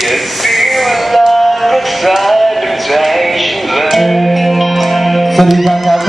อย่าเสียเวลารักษาดูใจฉันเลยสวัสดีครับครับ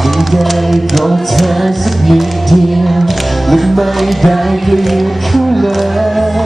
ไม่ได้โปรดเธอสักนิดเดียวหรือไม่ได้เกลียดเขาเล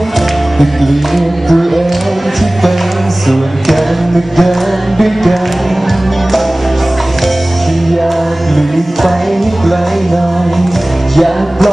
ยแต่เกลียดตัวเองที่เป็นส่วนกันและเดินด้วยกันที่อยากหลีกไปไกลหน่อยอยากปล่อย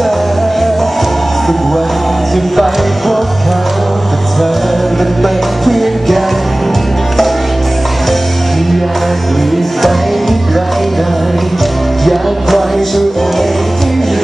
ธอสักวันจะไปพบเขาแต่เธอนั้นเป็นเพียงกันอยากหลีกไปไกลหน่อยอยากปล่อยตัวเองที่ยื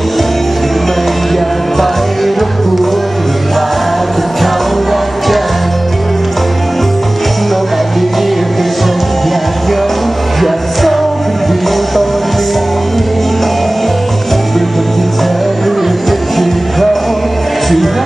นไม่อยากไปรบกวน ช่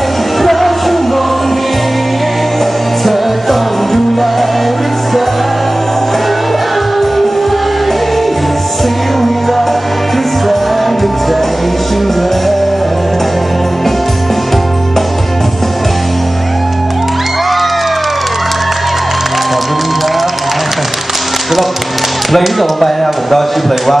เพลงที่จบลงไปนะครับผมก็ชื่อเพลงว่า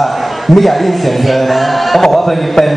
ไม่อยากได้ยินเสียงเธอนะต้องบอกว่าเพลงนี้เป็น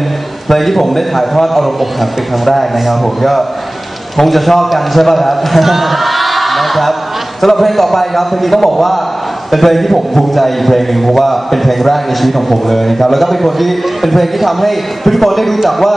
เพลงที่ผมได้ถ่ายทอดอารมณ์อกหักเป็นครั้งแรกนะครับ ผมก็คงจะชอบกันใช่ป่ะครับนะครับสำหรับเพลงต่อไปครับเพลงนี้ต้องบอกว่าเป็นเพลงที่ผมภูมิใจเพลงหนึ่งเพราะว่าเป็นเพลงแรกในชีวิตของผมเลยนะครับแล้วก็เป็นคนที่เป็นเพลงที่ทำให้ทุกคนได้รู้จักว่า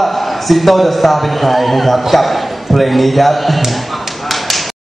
สิงโตเดอะสตาร์เป็นใครนะครับกับเพลงนี้ครับ